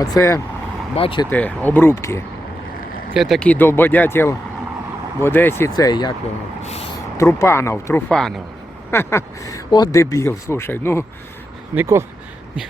Оце, бачите, обрубки. Це такий долбодятел в Одесі цей, як його? Трупанов, Труфанов. Ха-ха. От дебіл, слушай, ну ніколи.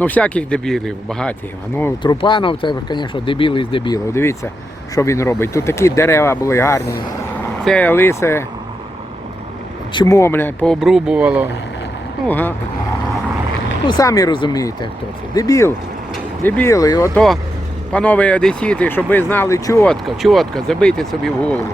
Ну, всяких дебілів багаті. Ну, Трупанов це, звісно, дебіл із дебілів. Дивіться, що він робить. Тут такі дерева були гарні. Це лисе чмо пообрубувало. Ну, га. ну самі розумієте, хто це. Дебіл. Дебіл. І ото, панове одесіти, щоб ви знали чітко, чітко, забити собі в голову.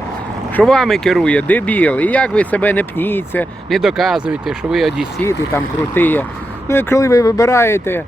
Що вами керує дебіл. І як ви себе не пніться, не доказуєте, що ви одесіти, там круті. Ну і коли ви вибираєте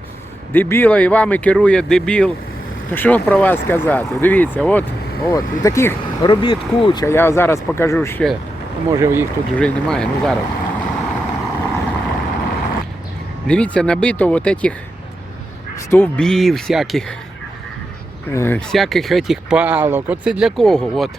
дебіла і вами керує дебіл, то що про вас сказати? Дивіться, от, от. І таких робіт куча. Я зараз покажу ще. Може їх тут вже немає, ну зараз. Дивіться, набито от этих стовбів всяких, е, всяких этих палок. Оце для кого? От.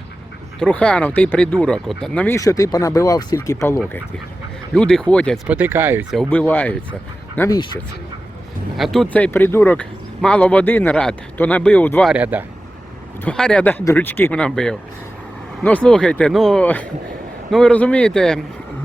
Труханов, ти придурок. От. Навіщо ти понабивав стільки палок? Этих? Люди ходять, спотикаються, вбиваються. Навіщо це? А тут цей придурок мало в один ряд, то набив два ряда. Два ряда дручків набив. Ну слухайте, ну, ну ви розумієте,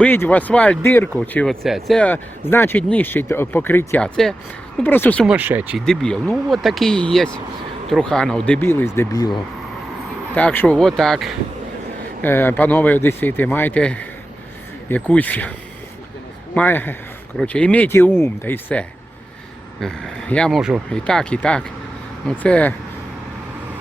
бить в асфальт дирку чи оце, це значить нищить покриття. Це ну, просто сумасшедший, дебіл. Ну от такий і є Труханов, дебіл із дебілом. Так що отак, е, панове одесити, майте якусь. Має, коротше, імейте ум, та й все. Е, Я можу і так, і так. Ну це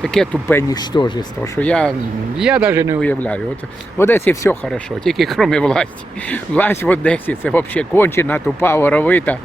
таке тупе нічтожество, що я, я навіть не уявляю. От в Одесі все хорошо, тільки крім власті. Власть в Одесі це взагалі кончена, тупа, воровита,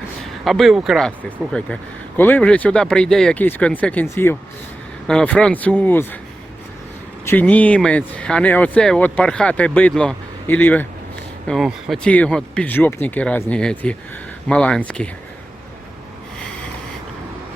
аби украсти. Слухайте, коли вже сюди прийде якийсь в кінці кінців е, француз чи німець, а не оце от пархате бидло, ілі оці от піджопники різні, ці маланські.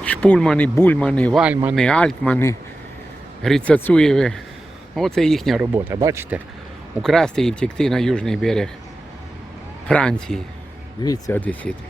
Шпульмани, бульмани, вальмани, альтмани, грицацуєві. Оце їхня робота, бачите? Украсти і втекти на южний берег Франції. Дивіться, одесіти.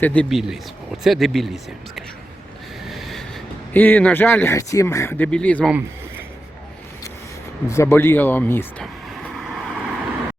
Це дебілізм. Оце дебілізм, скажу. І, на жаль, цим дебілізмом заболіло місто.